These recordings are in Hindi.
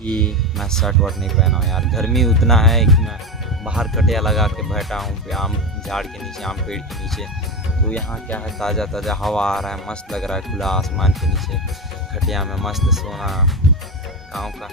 कि मैं शर्ट वर्ट नहीं पहना हूँ यार। गर्मी उतना है कि मैं बाहर कटिया लगा के बैठा हूँ आम झाड़ के नीचे, आम पेड़ के नीचे। तो यहाँ क्या है ताज़ा ताज़ा हवा आ रहा है, मस्त लग रहा है, खुला आसमान के नीचे। खटिया में मस्त सोना, गाँव का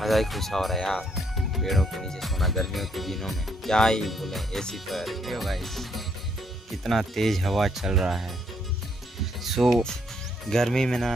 मज़ा ही खुश हो रहा है यार। पेड़ों के नीचे सोना, गर्मियों के दिनों में। क्या ही बोले, एसी पर भाई, कितना तेज़ हवा चल रहा है। सो गर्मी में ना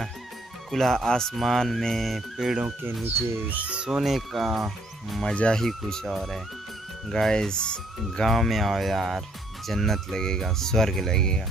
खुला आसमान में पेड़ों के नीचे सोने का मज़ा ही कुछ और है। गाइस गाँव में आओ यार, जन्नत लगेगा, स्वर्ग लगेगा।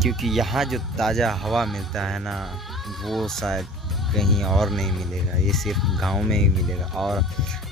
क्योंकि यहाँ जो ताज़ा हवा मिलता है ना, वो शायद कहीं और नहीं मिलेगा, ये सिर्फ़ गाँव में ही मिलेगा। और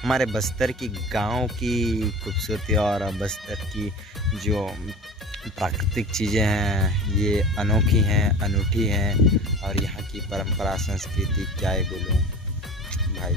हमारे बस्तर की गाँव की खूबसूरती और बस्तर की जो प्राकृतिक चीज़ें हैं, ये अनोखी हैं, अनूठी हैं, और यहाँ की परंपरा, संस्कृति क्या है बोलूँ। भाई,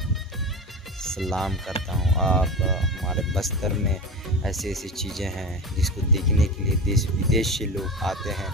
सलाम करता हूँ। आप हमारे बस्तर में ऐसी ऐसी चीज़ें हैं जिसको देखने के लिए देश विदेश से लोग आते हैं।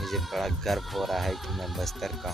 मुझे बड़ा गर्व हो रहा है कि मैं बस्तर का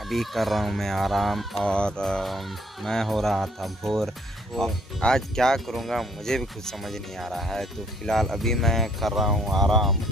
अभी कर रहा हूँ मैं आराम और आ, मैं हो रहा था भोर। और आज क्या करूँगा मुझे भी कुछ समझ नहीं आ रहा है। तो फ़िलहाल अभी मैं कर रहा हूँ आराम।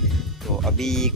तो अभी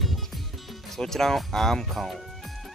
सोच रहा हूँ आम खाऊँ।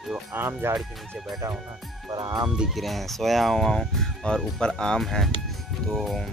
जो आम झाड़ के नीचे बैठा हूँ ना पर आम दिख रहे हैं सोया हुआ हूँ और ऊपर आम है। तो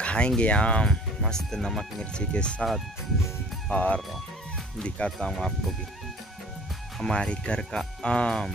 खाएँगे आम मस्त नमक मिर्ची के साथ। और दिखाता हूँ आपको भी। हमारे घर का आम।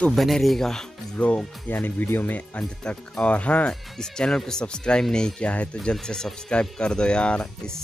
तो बने रहेगा व्लॉग यानी वीडियो में अंत तक। और हाँ इस चैनल को सब्सक्राइब नहीं किया है तो जल्द से सब्सक्राइब कर दो यार। इस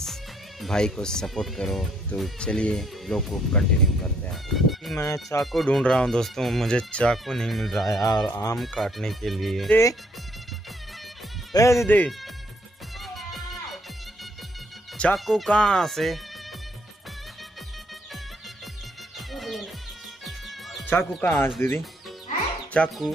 भाई को सपोर्ट करो। तो चलिए व्लॉग को कंटिन्यू करते हैं। मैं चाकू ढूंढ रहा हूँ दोस्तों मुझे चाकू नहीं मिल रहा है यार आम काटने के लिए। दीदी चाकू कहाँ से? चाकू कहाँ आज दीदी? चाकू।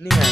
नहीं है।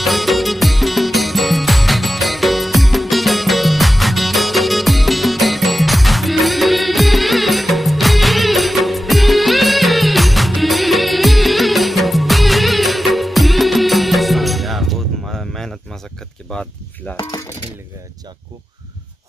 यार बहुत मेहनत मशक्क़त के बाद फ़िलहाल मिल गया चाकू।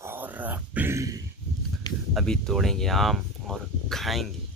और अभी तोड़ेंगे आम और खाएँगे।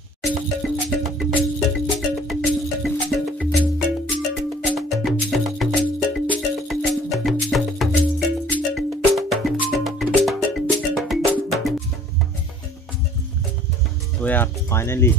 फाइनली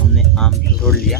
हमने आम तोड़ लिया।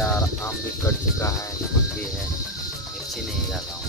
यार आम भी कट चुका है नमक भी है, मिर्ची नहीं डाला हूँ।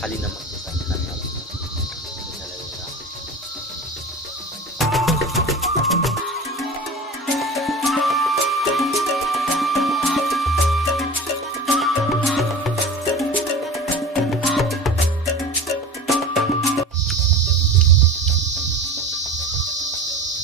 खाली नमक के साथ अच्छा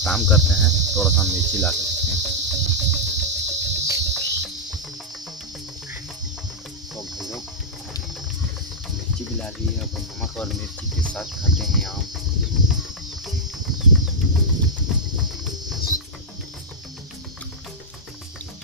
काम करते हैं, थोड़ा सा मिर्ची ला सकते मिर्ची भी ला ली है अब नमक और मिर्ची के साथ खाते हैं आम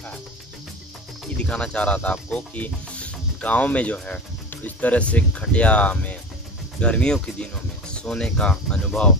हाँ, ये दिखाना चाह रहा था आपको कि गाँव में जो है इस तरह से खटिया में गर्मियों के दिनों में सोने का अनुभव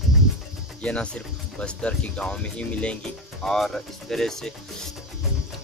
ये ना सिर्फ़ बस्तर के गाँव में ही मिलेंगी और इस तरह से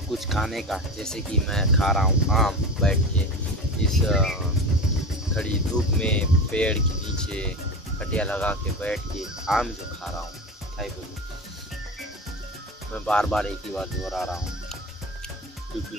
कुछ खाने का जैसे कि मैं खा रहा हूँ आम बैठ के इस खड़ी धूप में पेड़ के नीचे खटिया लगा के बैठ के आम जो खा रहा हूँ क्या बोलूँ। मैं बार बार एक ही बात दोहरा रहा हूँ। क्योंकि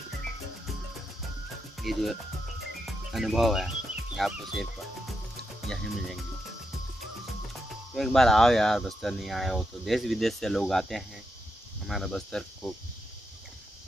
ये जो अनुभव है आपको सिर्फ़ यहीं मिलेंगे। तो एक बार आओ यार, बस्तर नहीं आए हो तो। देश विदेश से लोग आते हैं। हमारा बस्तर को,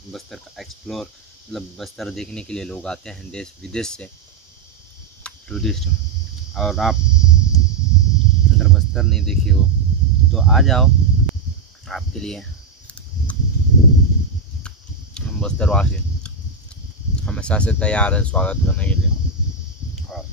बस्तर का एक्सप्लोर मतलब बस्तर देखने के लिए लोग आते हैं देश विदेश से। टूरिस्ट और आप अगर बस्तर नहीं देखे हो तो आ जाओ आपके लिए। हम बस्तरवासी। हमेशा से तैयार है स्वागत करने के लिए। और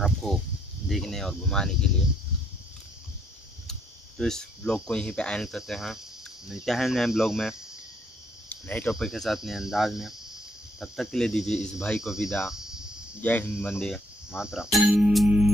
आपको देखने और घुमाने के लिए। तो इस ब्लॉग को यहीं पे एंड करते हैं। मिलते हैं नए ब्लॉग में, नए टॉपिक के साथ, नए अंदाज में। तब तक के लिए दीजिए इस भाई को विदा। जय हिंद वंदे मातरम।